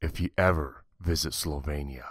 If you ever visit Slovenia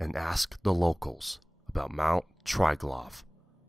and ask the locals about Mount Triglav,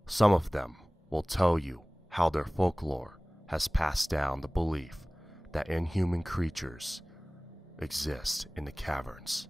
some of them will tell you how their folklore has passed down the belief that inhuman creatures exist in the caverns.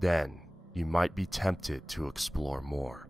Then you might be tempted to explore more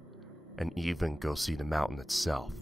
and even go see the mountain itself,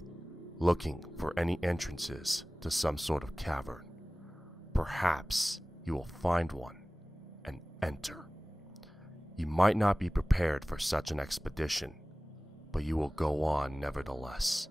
looking for any entrances to some sort of cavern. Perhaps you will find one enter. You might not be prepared for such an expedition, but you will go on nevertheless.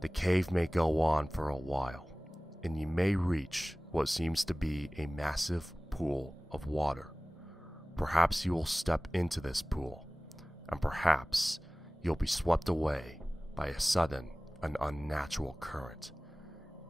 The cave may go on for a while, and you may reach what seems to be a massive pool of water. Perhaps you will step into this pool, and perhaps you'll be swept away by a sudden and unnatural current.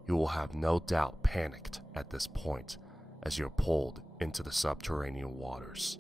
You will have no doubt panicked at this point as you're pulled into the subterranean waters.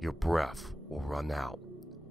Your breath will run out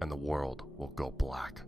and the world will go black.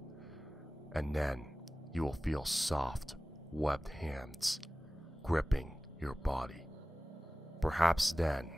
And then you will feel soft, webbed hands gripping your body. Perhaps then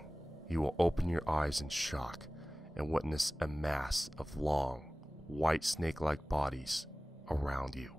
you will open your eyes in shock and witness a mass of long, white snake like bodies around you.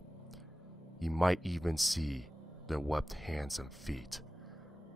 You might even see their webbed hands and feet,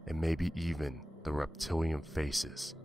and maybe even the reptilian faces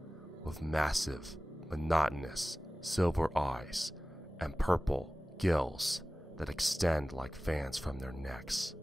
with massive, monotonous silver eyes and purple gills that extend like fans from their necks.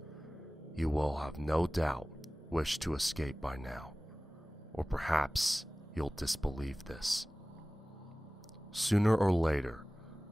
You will have no doubt wished to escape by now, or perhaps you'll disbelieve this. Sooner or later,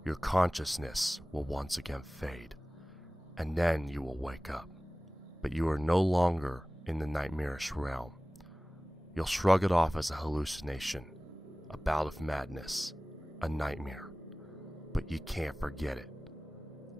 your consciousness will once again fade, and then you will wake up. But you are no longer in the nightmarish realm. You'll shrug it off as a hallucination, a bout of madness, a nightmare. But you can't forget it.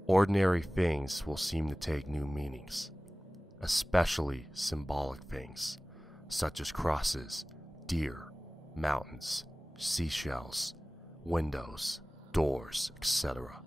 Ordinary things will seem to take new meanings, especially symbolic things, such as crosses, deer, mountains, seashells, windows, doors, etc.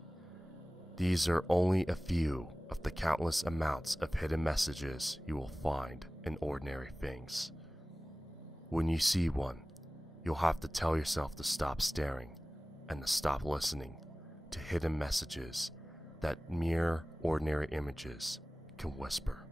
These are only a few of the countless amounts of hidden messages you will find in ordinary things. When you see one, you'll have to tell yourself to stop staring and to stop listening to hidden messages that mere ordinary images can whisper.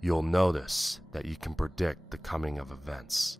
You'll notice that you can predict the coming of events.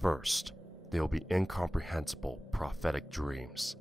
First, they will be incomprehensible prophetic dreams.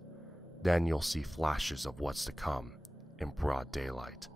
Then you'll see flashes of what's to come in broad daylight.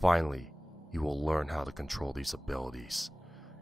Finally, you will learn how to control these abilities.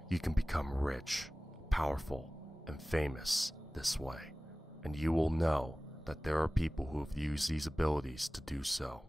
You can become rich, powerful, and famous this way, and you will know that there are people who have used these abilities to do so.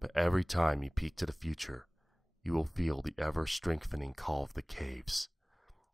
But every time you peek to the future, you will feel the ever strengthening call of the caves.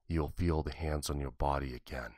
You'll feel the hands on your body again.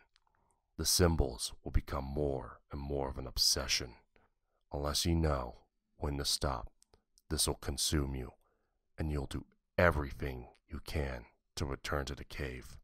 The symbols will become more and more of an obsession. Unless you know when to stop, this will consume you, and you'll do everything you can to return to the cave.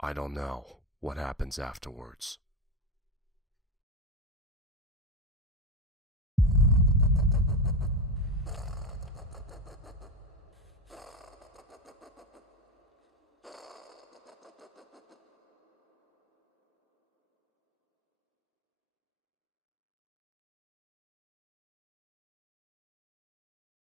I don't know what happens afterwards.